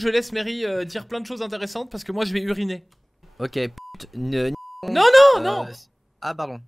Je laisse Mary euh, dire plein de choses intéressantes parce que moi je vais uriner. Ok, pute, ne- Non, euh, non Ah, pardon.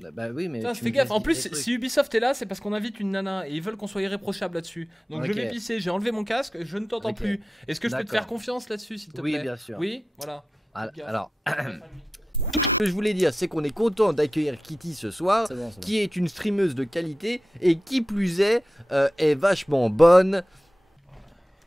Bah, Bah oui, mais. Putain, fais gaffe. En plus, si Ubisoft est là, c'est parce qu'on invite une nana et ils veulent qu'on soit irréprochable là-dessus. Donc je Ok. vais pisser, j'ai enlevé mon casque, je ne t'entends Ok. plus. Est-ce que je peux te D'accord. faire confiance là-dessus, s'il te Oui, plaît bien sûr. Oui, voilà. Ah, gaffe. Alors, ce que je voulais dire, c'est qu'on est content d'accueillir Kitty ce soir, qui est une streameuse de qualité et qui plus est, euh, est vachement bonne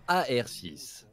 à R6.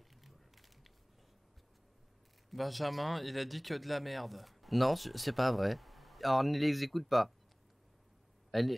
Benjamin, il a dit que de la merde. Non, c'est pas vrai. Alors, ne les écoute pas.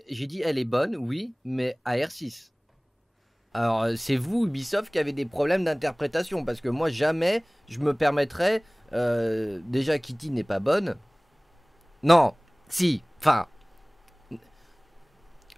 J'ai dit elle est bonne, oui, mais à R6. Alors, euh, c'est vous, Ubisoft, qui avez des problèmes d'interprétation, parce que moi, jamais je me permettrais. euh, déjà, Kitty n'est pas bonne. Non, si, enfin.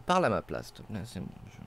Parle à ma place, c'est bon. je-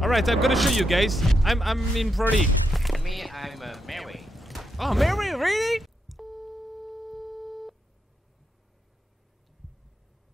Alright, I'm gonna show you guys. I'm, I'm in Pro League. Me, I'm uh, Mary. Oh, Mary, really?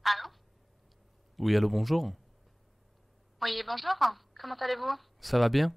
Allô? Oui, allô, bonjour. Oui, bonjour. Comment allez-vous? Ça va bien?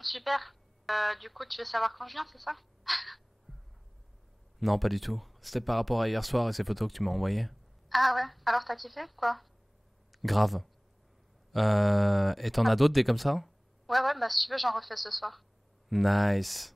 Super. Euh, du coup, tu veux savoir quand je viens, c'est ça? Non, pas du tout. C'était par rapport à hier soir et ces photos que tu m'as envoyées. Ah ouais, alors t'as kiffé Quoi? Grave. Euh, et t'en as d'autres des comme ça? Ouais, ouais, bah si tu veux, j'en refais ce soir. Nice.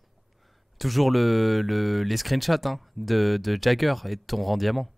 Toujours le, le- les screenshots hein, de, de Jagger et de ton rang diamant.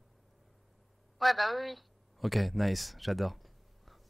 Ouais, bah oui, oui. Ok, nice, j'adore.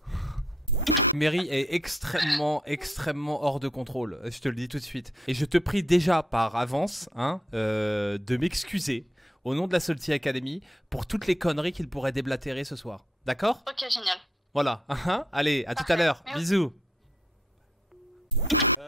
Mary est extrêmement, extrêmement hors de contrôle, je te le dis tout de suite. Et je te prie déjà par avance hein, euh, de m'excuser au nom de la Salty Academy pour toutes les conneries qu'il pourrait déblatérer ce soir. D'accord? Ok, génial. Voilà. Hein Allez, à tout à l'heure. Bisous.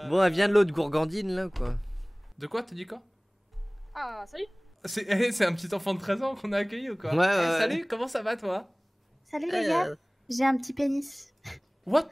Bon, elle vient de l'autre gourgandine là, quoi? De quoi T'as dit quoi? Ah, salut C'est eh, c'est un petit enfant de 13 ans qu'on a accueilli ou quoi? Ouais, ouais, Eh, ouais. Salut, comment ça va toi? Salut les gars, j'ai un petit pénis. What?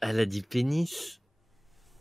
Elle a dit pénis.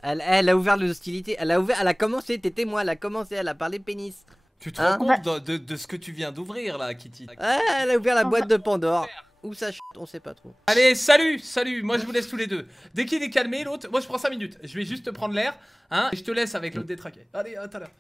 Elle, elle a ouvert l'hostilité. Elle a ouvert. Elle a commencé. T'es témoin. Elle a commencé. Elle a parlé pénis. Tu te Hein rends compte de, de- de ce que tu viens d'ouvrir là, Kitty? Ah, elle a ouvert la boîte de Pandore. Où ça chute, on sait pas trop. Allez, salut, salut, moi je vous laisse tous les deux. Dès qu'il est calmé, l'autre, moi je prends 5 minutes. Je vais juste te prendre l'air, hein, et je te laisse avec l'autre détraqué. Allez, à tout à l'heure.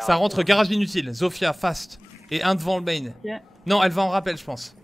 Ça rentre garage inutile, Zofia, fast. Et un devant le main. Yeah. Non, elle va en rappel, je pense.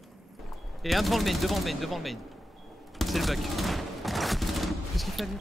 Et un devant le main, devant le main, devant le main. C'est le bug. Qu'est-ce qu'il fait lui?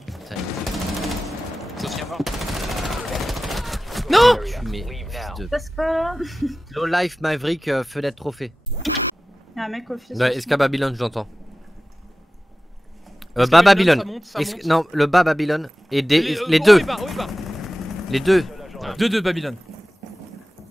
Sophia mort. Non Mais fils de. Low Life Maverick euh, fenêtre trophée. Il y a un mec au fils. Ouais, Esca Babylon, je l'entends. Euh, bas Babylon. Ça monte, ça Est-ce- monte. Non, le bas Babylon. Et des, Les, les, euh, haut deux. et bas, haut et bas. Les deux. 2-2 Babylone.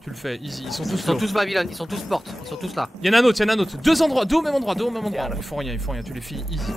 Tu le fais, easy, ils sont tous Ils sont low. tous Babylon. Ils sont tous portes. Ils sont tous là. Il y en a un autre, il y en a un autre. Deux endroits, deux au même endroit, deux au même endroit. Ils font rien, ils font rien, tu les filles easy.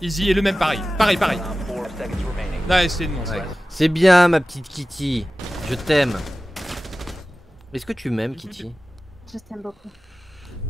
Easy et le même pareil. Pareil, pareil. Nice, c'est une monstre. Ouais. C'est bien, ma petite Kitty. Je t'aime. Est-ce que tu m'aimes, Kitty? Je t'aime beaucoup.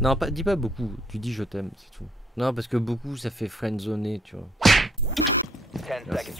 Non, pas, dis pas beaucoup. Tu dis je t'aime, c'est tout. Non, parce que beaucoup, ça fait friendzoner, tu vois.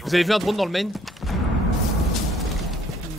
Vous avez vu un drone dans le main?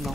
Non.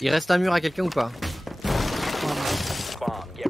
Il reste un mur à quelqu'un ou pas?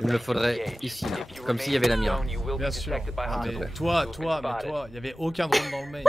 Il me le faudrait ici, là. Comme s'il y avait la mire. Bien sûr. Ah, mais toi, toi, mais toi, il y avait aucun drone dans le main.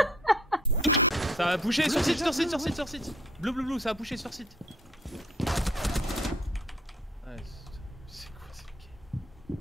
Ça a poussé sur site, sur site, sur site, sur site. Bleu, bleu, bleu, ça a poussé sur site. Ouais, c'est- c'est quoi cette game?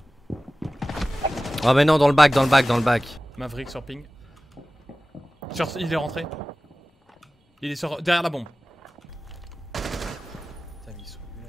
Oh, mais non, dans le bac, dans le bac, dans le bac. Maverick sur ping. Sur- il est rentré. Il est sur, derrière la bombe. Putain, mais ils sont où,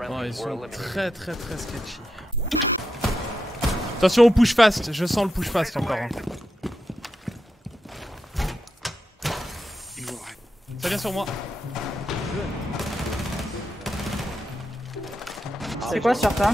là, Oh, ils sont très très très sketchy. Attention au push fast, je sens le push fast encore. hein. Ça vient sur moi. C'est quoi sur toi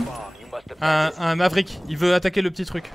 Un, un Maverick, il veut attaquer le petit truc.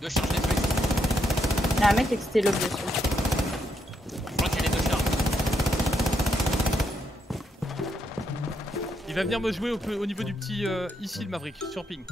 Il y a un mec qui a deux charges. Il va venir me jouer au, au niveau du petit. euh, ici, le Maverick, sur ping.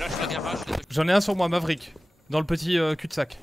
Lâche le garage, J'en ai un sur moi, Maverick. Dans le petit euh, cul-de-sac.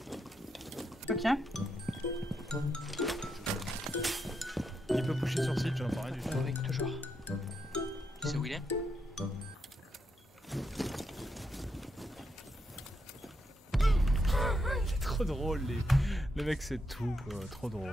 Ok. Il peut pusher sur site, j'entends rien du tout. Avec toujours. Tu sais où il est? C'est trop drôle, les... le mec c'est tout, quoi. trop drôle.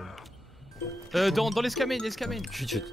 Euh, dans, dans l'escamène, l'escamène. Chut, chut.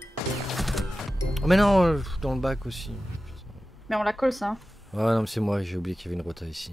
Oh, mais non, euh, dans le bac aussi. Mais on la colle ça. hein. Ouais, non, mais c'est moi, j'ai oublié qu'il y avait une rota ici.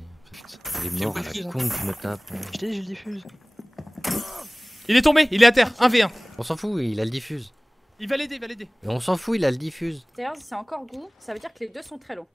Il est mort à la con qui me tape. Je t'ai dit, je le diffuse. Il est tombé, il est à terre, 1v1. On s'en fout, il a le diffuse. Il va l'aider, il va l'aider. On s'en fout, il a le diffuse. D'ailleurs, c'est encore goût, ça veut dire que les deux sont très longs.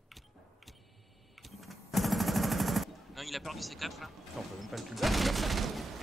Non, il a perdu ses 4 là. Non, on peut même pas le tuer.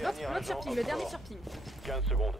L'autre l'autre sur ping, le dernier sur ping. 15 secondes.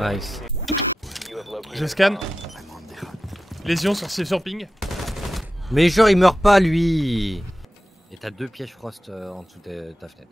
Nice. Je scanne. Lésion sur, sur ping. Mais genre, il meurt pas lui. Et t'as deux pièges frost euh, en dessous de ta fenêtre.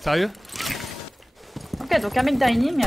Sérieux? Ok, donc un mec dining.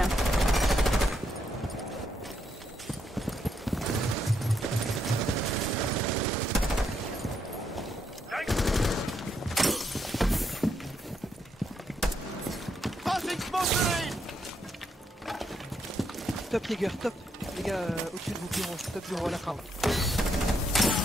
Top. Les gars, euh, au-dessus de vous, bureau. Top bureau à la. 10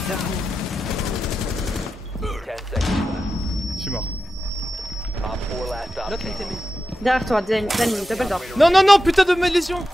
seconds Je suis mort. left. Op 4 last op L'autre, il était. Derrière toi, dining, double door. Non, non, non, putain de mes lésions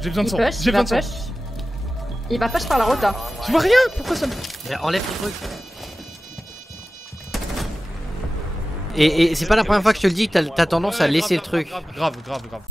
J'ai besoin de push, j'ai il va besoin de sang. push. Il va push par la rota. Je vois rien, pourquoi ça me... Enlève ton truc. Et, et c'est pas la première fois que je te le dis, t'as t'as tendance à laisser le truc. Grave, grave, grave.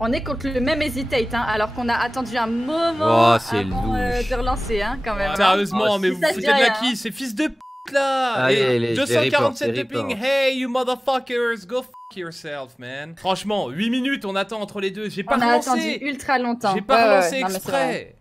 On est contre le même hesitate, hein, alors qu'on a attendu un moment Oh, c'est avant euh, de relancer, hein, quand même. hein. Sérieusement, Oh, mais vous foutez de la rien. qui Ces fils de p là Allez, Et les 247 de ping, hey you motherfuckers, go f yourself man Franchement, 8 minutes on attend entre les deux, j'ai pas On a attendu relancé ultra longtemps. J'ai pas Ouais, relancé ouais. Non, c'est exprès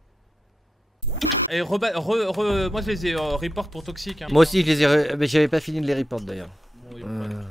Et reba- re- re- moi je les ai euh, report pour toxique hein. Moi aussi, je les ai. re- Mais j'avais pas fini de les report d'ailleurs. Euh.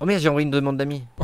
Oh merde, j'ai envoyé une demande d'amis.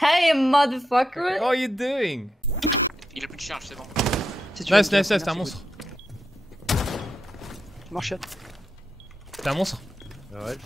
Hey, motherfucker! How are you doing? Il a plus de charge, c'est bon. Nice, nice, nice, t'es un monstre. Marchionne. T'es un monstre Ouais.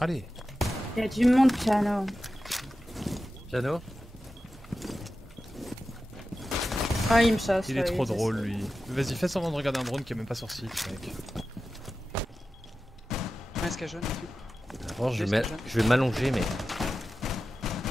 Allez Il y a du monde piano. Piano? Ah, il me chasse. Il est trop drôle lui Vas-y, fais semblant de regarder un drone qui est même pas sur site mec Masque à jaune et tout. Bon, je, vais un m'a- jeune. je vais m'allonger, mais.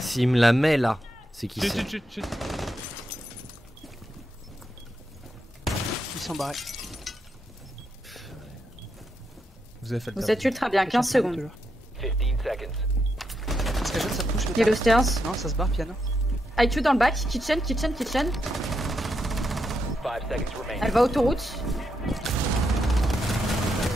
S'il me la met là, c'est qui Chut, c'est chut, chut, chut Ils sont barrés. Vous avez fait le Vous êtes ultra bien, 15 Toujours. secondes. 15 seconds. Masque à jaune, ça push aux stairs. Non, ça se barre, piano. IQ dans le back, kitchen, kitchen, kitchen. 5 seconds remaining. Elle va autoroute.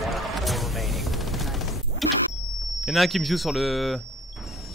One on 4 remaining. Y'en a un qui me joue sur le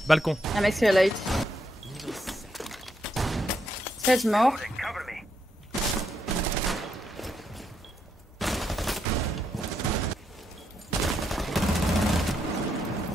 balcon. Un mec sur la light. Sage mort.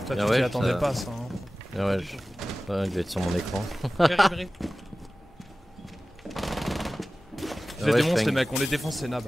Toi, Ah tu ouais, t'y attendais ça- pas ça. Hein. Ah ouais, je... ouais, il devait être sur mon écran. Je les Ouais, démonte les mecs, on les défonce c'est nab.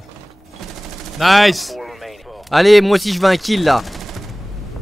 Nice 4 remaining. Allez, moi aussi je veux un kill là.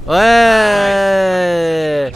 Ouais.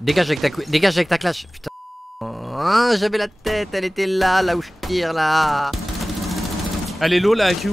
Dégage avec ta cou- dégage avec ta clash. Putain. Ah, j'avais la tête, elle était là, là où je tire là. Elle est low la AQ.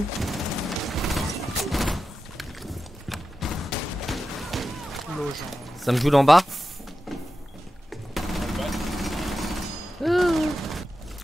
Ça me joue d'en bas.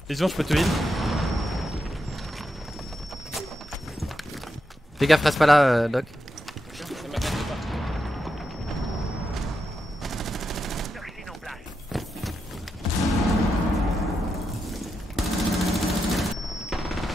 Lésion, je peux te heal. Fais gaffe, reste pas là, euh, Doc.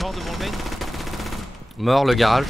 Mort devant le main. Mort le garage.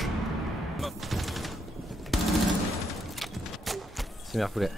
C'est poulet.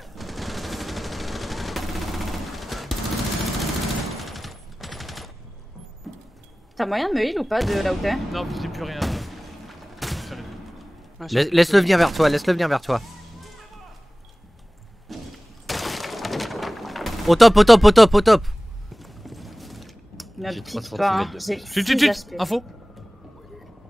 T'as moyen de me heal ou pas de là où t'es? Non, j'ai plus rien. Laisse- Laisse-le venir vers toi, laisse-le venir vers toi. Au top, au top, au top, au top. Ne J'ai pique 300 pas, hein. de- J'ai Chut, chut, 6 chut. Info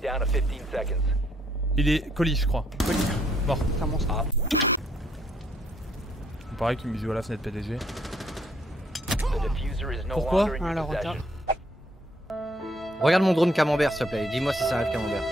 Down to 15 seconds. Il est colis, je crois. C'est un monstre. Pareil qu'il me visualise à la fenêtre PDG. Pourquoi Ah, possession. retard. Regarde mon drone camembert, s'il te plaît. Dis-moi si ça arrive camembert.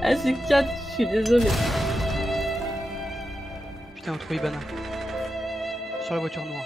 Ah, c'est 4, je suis désolée. Putain, on trouve Ibana. Sur la voiture noire.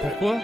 Pourquoi.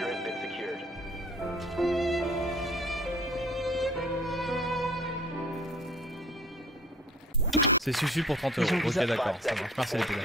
C'est suffit pour 30 euros. Ok, d'accord, ça marche. Merci les pédales.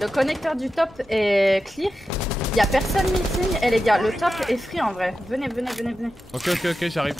Le connecteur du top est clear. Y a personne meeting. Et les gars, le top est free en vrai. Venez, venez, venez, venez. Ok, ok, ok, j'arrive.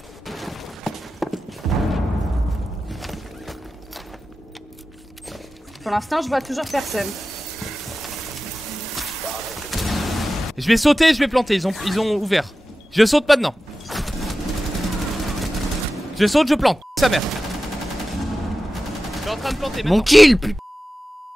Pour l'instant, je vois toujours personne. Je vais sauter, je vais planter. Ils ont, ils ont ouvert. Je saute maintenant. Je saute, je plante. Sa mère. Je suis en train de planter. Mon kill, putain.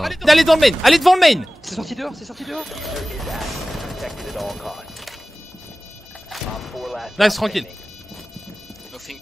Allez, allez dans le main. Allez devant le main. C'est sorti dehors, c'est sorti dehors. Nice, tranquille. Nothing.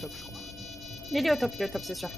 Top, je crois. Il est au top, il est au top, c'est sûr.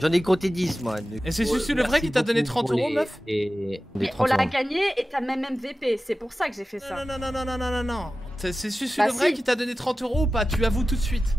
J'en ai compté 10, moi. Et c'est Susu le vrai qui t'a donné 30 euros, meuf Et... Mais on l'a gagné et t'as même MVP. C'est pour ça que j'ai fait ça. Non, non, non, non, non, non, non, non. C'est Susu Bah le vrai qui t'a donné 30 euros ou pas? Tu avoues tout de suite.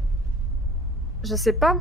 Je sais pas.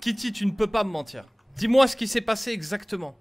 Kitty, tu ne peux pas me mentir. Dis-moi ce qui s'est passé exactement.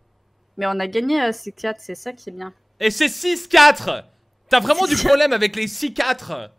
Mais on a gagné euh, C4, c'est ça qui est bien. Et c'est 6-4 T'as vraiment du problème avec les 6-4